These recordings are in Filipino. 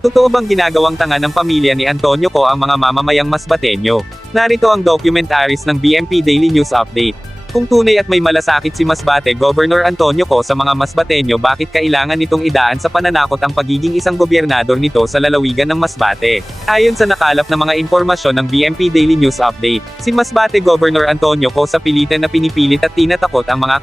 Totoo bang ginagawang tanga ng pamilya ni Antonio ko ang mga mamamayang Masbateño? Narito ang documentaries ng BMP Daily News Update. Kung tunay at may malasakit si Masbate Governor Antonio ko sa mga Masbateño bakit kailangan nitong idaan sa pananakot ang pagiging isang gobyernador nito sa lalawigan ng Masbate? Ayon sa nakalap na mga impormasyon ng BMP Daily News Update, si Masbate Governor Antonio ko sa pilitan na pinipilit at tinatakot ang mga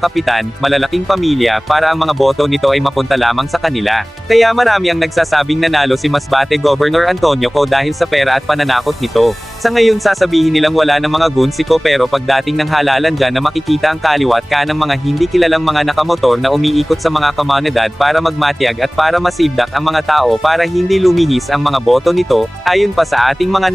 kapitan, malalaking pamilya, para ang mga boto nito ay mapunta lamang sa kanila. Kaya marami ang nagsasabing nanalo si Masbate Governor Antonio ko dahil sa pera at pananakot nito. Sa ngayon sasabihin nilang wala ng mga gunsi ko pero pagdating ng halalan dyan na makikita ang kaliwat ka ng mga hindi kilalang mga nakamotor na umiikot sa mga komunidad para magmatyag at para masibdak ang mga tao para hindi lumihis ang mga boto nito, ayon pa sa ating mga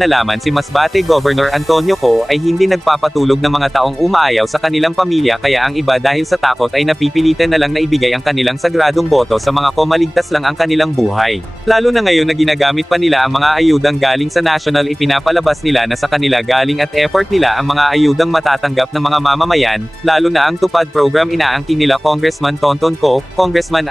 nalaman si Masbate Governor Antonio Co ay hindi nagpapatulog ng mga taong umaayaw sa kanilang pamilya kaya ang iba dahil sa takot ay napipilitan na lang na ibigay ang kanilang sagradong boto sa mga komaligtas lang ang kanilang buhay. Lalo na ngayon na ginagamit pa nila ang mga ayudang galing sa national ipinapalabas nila na sa kanila galing at effort nila ang mga ayudang matatanggap ng mga mamamayan, lalo na ang tupad program inaangkin nila Congressman Tonton Ko, Congressman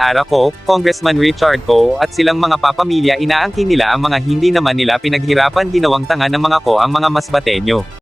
Ara Ko, Congressman Richard Ko at silang mga papamilya inaangkin nila ang mga hindi naman nila pinaghirapan ginawang tanga ng mga ko ang mga masbateño.